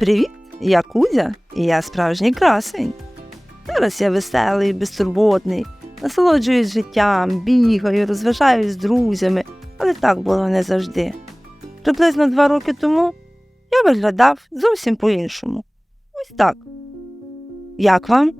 Привіт, я Кузя, і я справжній красень. Зараз я веселий, безтурботний, насолоджуюсь життям, бігаю, розважаюсь з друзями, але так було не завжди. Приблизно два роки тому я виглядав зовсім по-іншому. Ось так. Як вам?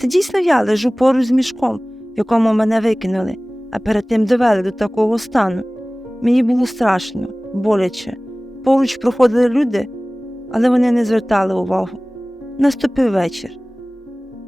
Це дійсно я лежу поруч з мішком, в якому мене викинули, а перед тим довели до такого стану. Мені було страшно, боляче. Поруч проходили люди, але вони не звертали увагу. Наступив вечір.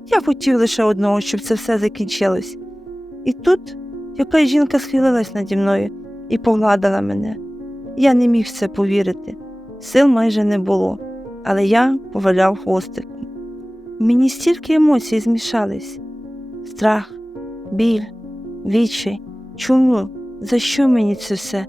Я хотів лише одного, щоб це все закінчилось. І тут якась жінка схилилась наді мною і погладила мене. Я не міг це повірити. Сил майже не було, але я поваляв хвостиком. Мені стільки емоцій змішались: страх, біль, відчай. Чому? За що мені це все?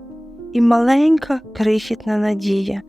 І маленька крихітна надія.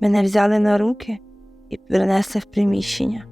Мене взяли на руки і перенесли в приміщення.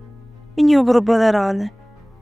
Мені обробили рани,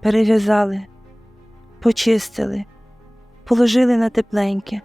перев'язали, почистили, положили на тепленьке.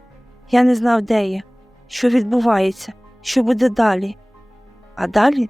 Я не знав, де я, що відбувається, що буде далі. А далі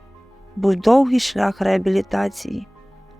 був довгий шлях реабілітації,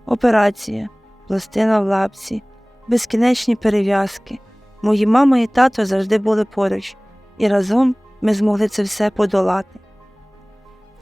операція, пластина в лапці, безкінечні перев'язки. Мої мама і тато завжди були поруч, і разом ми змогли це все подолати.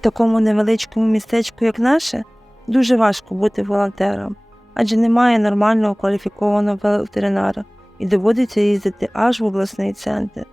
Такому невеличкому містечку, як наше, дуже важко бути волонтером, адже немає нормального кваліфікованого ветеринара і доводиться їздити аж в обласний центр.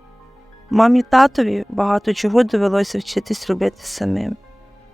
Мамі татові багато чого довелося вчитись робити самим: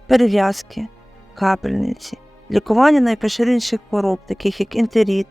перев'язки, капельниці, лікування найпоширеніших хвороб, таких як інтеріт,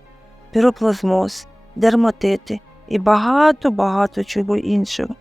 піроплазмоз, дерматити і багато-багато чого іншого.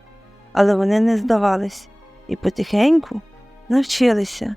Але вони не здавались і потихеньку навчилися.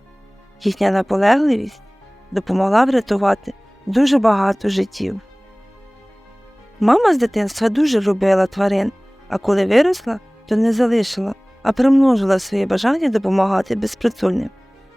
Їхня наполегливість допомогла врятувати дуже багато життів. Мама з дитинства дуже любила тварин, а коли виросла, то не залишила, а примножила своє бажання допомагати безпритульним.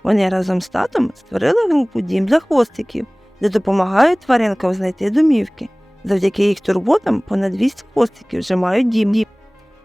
Вони разом з татом створили групу Дім для хвостиків, де допомагають тваринкам знайти домівки. Завдяки їх турботам понад 200 хвостиків вже мають дім.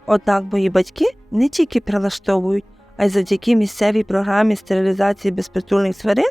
Однак мої батьки не тільки прилаштовують, а й завдяки місцевій програмі стерилізації безпритульних тварин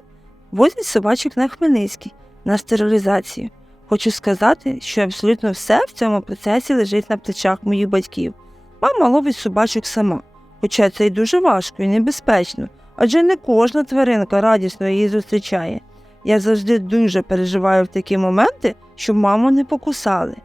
возять собачок на Хмельницький на стерилізацію. Хочу сказати, що абсолютно все в цьому процесі лежить на плечах моїх батьків. Мама ловить собачок сама, хоча це й дуже важко і небезпечно, адже не кожна тваринка радісно її зустрічає. Я завжди дуже переживаю в такі моменти, щоб маму не покусали.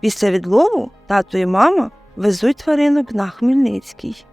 Після відлову тато і мама везуть тваринок на Хмельницький.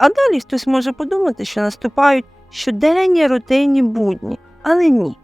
А далі хтось може подумати, що наступають щоденні рутинні будні, але ні.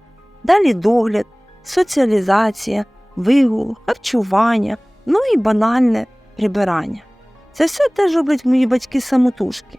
Далі догляд, соціалізація, вигул, харчування, ну і банальне прибирання. Це все теж роблять мої батьки самотужки.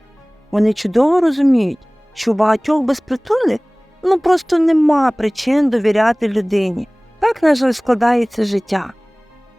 Вони чудово розуміють, що у багатьох безпритульних ну просто нема причин довіряти людині. Так, на жаль, складається життя.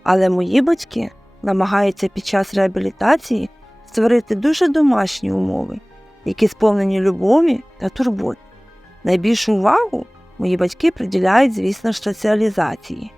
Але мої батьки намагаються під час реабілітації створити дуже домашні умови, які сповнені любові та турботи. Найбільшу увагу мої батьки приділяють, звісно соціалізації.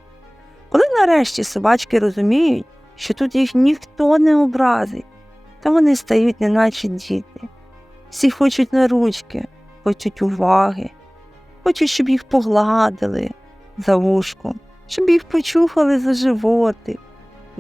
Коли нарешті собачки розуміють, що тут їх ніхто не образить, то вони стають неначе діти. Всі хочуть на ручки, хочуть уваги, хочуть, щоб їх погладили за вушком, щоб їх почухали за животик.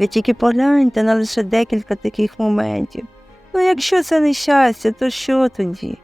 Ви тільки погляньте на лише декілька таких моментів. Ну, якщо це не щастя, то що тоді?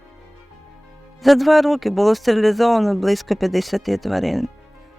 За два роки було стерилізовано близько 50 тварин,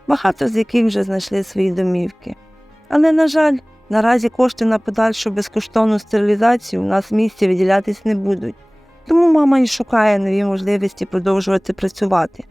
багато з яких вже знайшли свої домівки. Але, на жаль, наразі кошти на подальшу безкоштовну стерилізацію у нас в місті виділятись не будуть, тому мама і шукає нові можливості продовжувати працювати.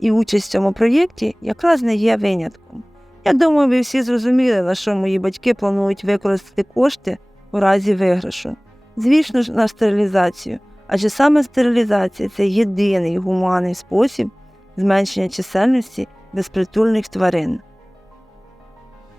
І участь в цьому проєкті якраз не є винятком. Я думаю, ви всі зрозуміли, на що мої батьки планують використати кошти у разі виграшу. Звісно ж, на стерилізацію, адже саме стерилізація це єдиний гуманний спосіб зменшення чисельності безпритульних тварин.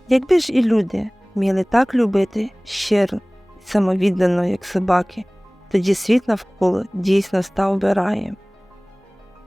Якби ж і люди вміли так любити щиро і самовіддано, як собаки, тоді світ навколо дійсно став би раєм.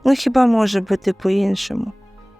Ну хіба може бути по-іншому?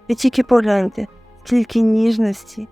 Ви тільки погляньте, скільки ніжності,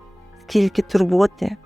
скільки турботи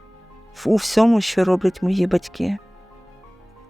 у всьому, що роблять мої батьки.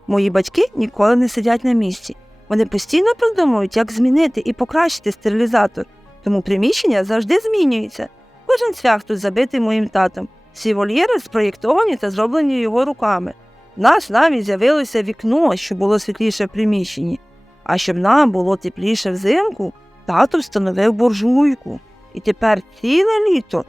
Мої батьки ніколи не сидять на місці. Вони постійно продумують, як змінити і покращити стерилізатор, тому приміщення завжди змінюється. Кожен цвях тут забитий моїм татом. Всі вольєри спроєктовані та зроблені його руками. В нас навіть з'явилося вікно, щоб було світліше в приміщенні. А щоб нам було тепліше взимку, тато встановив буржуйку. І тепер ціле літо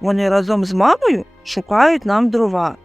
вони разом з мамою шукають нам дрова.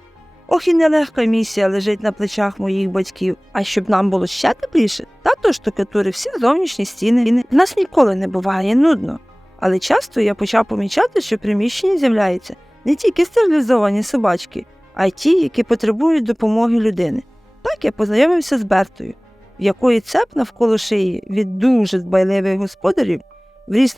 Ох і нелегка місія лежить на плечах моїх батьків. А щоб нам було ще тепліше, тато штукатурив всі зовнішні стіни. В нас ніколи не буває нудно. Але часто я почав помічати, що в приміщенні з'являються не тільки стерилізовані собачки, а й ті, які потребують допомоги людини. Так я познайомився з Бертою, в якої цеп навколо шиї від дуже дбайливих господарів вріс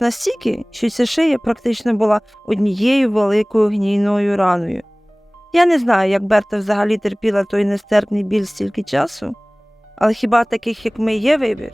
настільки, що ця шия практично була однією великою гнійною раною. Я не знаю, як Берта взагалі терпіла той нестерпний біль стільки часу, але хіба таких, як ми, є вибір?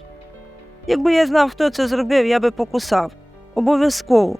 Якби я знав, хто це зробив, я би покусав. Обов'язково.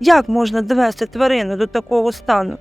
Як можна довести тварину до такого стану?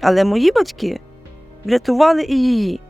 Але мої батьки врятували і її.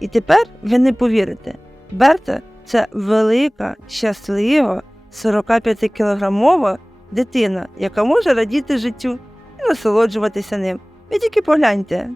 І тепер ви не повірите, Берта це велика, щаслива, 45-кілограмова дитина, яка може радіти життю і насолоджуватися ним. Ви тільки погляньте.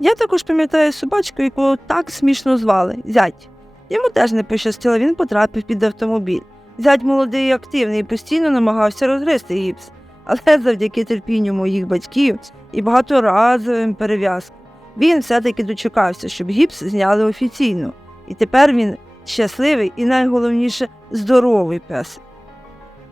Я також пам'ятаю собачку, яку так смішно звали зять. Йому теж не пощастило, він потрапив під автомобіль. Зять молодий і активний і постійно намагався розгризти гіпс, але завдяки терпінню моїх батьків і багаторазовим перев'язкам він все-таки дочекався, щоб гіпс зняли офіційно. І тепер він щасливий і найголовніше здоровий пес.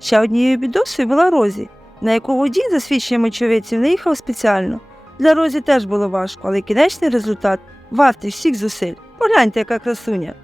Ще однією бідосою була Розі, на яку водій за свідченням очевидців не їхав спеціально. Для Розі теж було важко, але кінечний результат вартий всіх зусиль. Погляньте, яка красуня.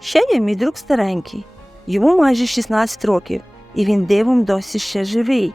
Ще є мій друг старенький. Йому майже 16 років, і він дивом досі ще живий.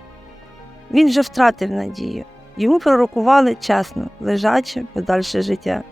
Він вже втратив надію. Йому пророкували чесно, лежаче, подальше життя.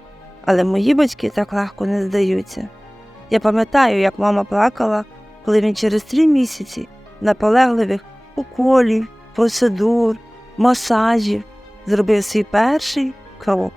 Але мої батьки так легко не здаються. Я пам'ятаю, як мама плакала, коли він через три місяці наполегливих уколів, процедур, масажів зробив свій перший крок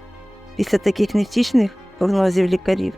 після таких невтішних прогнозів лікарів.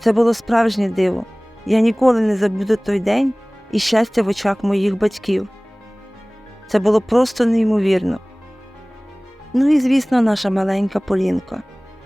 Це було справжнє диво. Я ніколи не забуду той день і щастя в очах моїх батьків. Це було просто неймовірно. Ну і, звісно, наша маленька Полінка.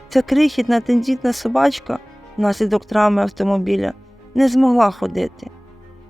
Ця крихітна тендітна собачка, внаслідок травми автомобіля, не змогла ходити.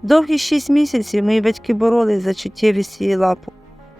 Довгі шість місяців мої батьки боролись за чуттєвість її лапу.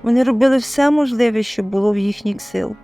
Вони робили все можливе, що було в їхніх сил.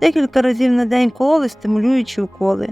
Декілька разів на день кололи стимулюючі уколи,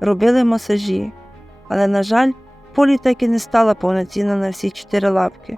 робили масажі, але, на жаль, Полі так і не стала повноцінна на всі чотири лапки.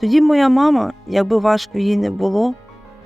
Тоді моя мама, якби важко їй не було,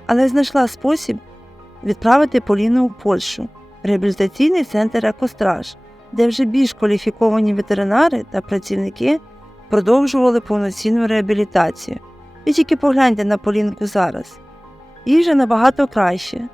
але знайшла спосіб відправити Поліну у Польщу, реабілітаційний центр Екостраж, де вже більш кваліфіковані ветеринари та працівники продовжували повноцінну реабілітацію. Ви тільки погляньте на Полінку зараз. Їй вже набагато краще.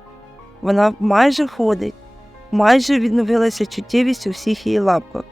Вона майже ходить, майже відновилася чуттєвість у всіх її лапках.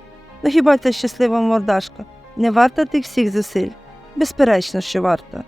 Ну хіба ця щаслива мордашка не варта тих всіх зусиль? Безперечно, що варта.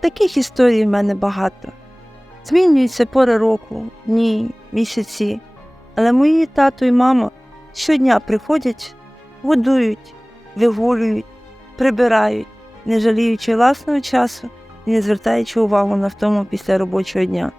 Таких історій в мене багато. Змінюються пори року, дні, місяці, але мої тато і мама щодня приходять, годують, вигулюють, прибирають, не жаліючи власного часу і не звертаючи увагу на втому після робочого дня.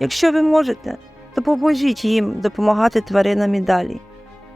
Якщо ви можете, то поможіть їм допомагати тваринам і далі.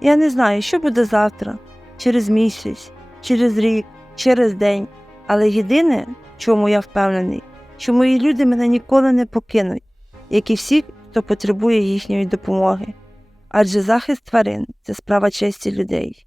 Я не знаю, що буде завтра, через місяць, через рік, через день, але єдине, чому я впевнений, що мої люди мене ніколи не покинуть, як і всі, хто потребує їхньої допомоги. Адже захист тварин це справа честі людей.